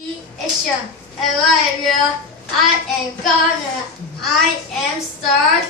Asia. Everyone. I am Connor. I am third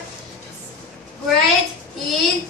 grade in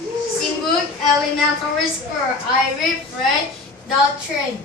Simbuk Elementary School. I the train.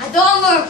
I don't know.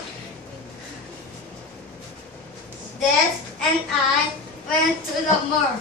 Dad and I went to the mall.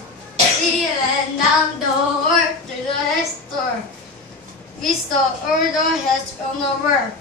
We went down the hall to the store. We saw all the heads on the wall.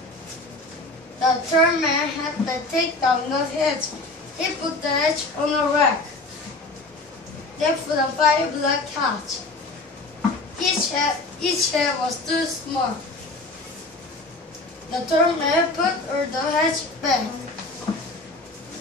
The third man had to take down the heads. He put the heads on a rack. They put the five black couch. Each head, each head was too small. The third man put the heads back.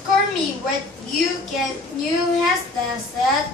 Call me when you get new heads, Dad said.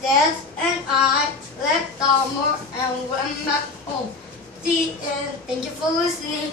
Dad and I left mall and went back home. The end. Thank you for listening.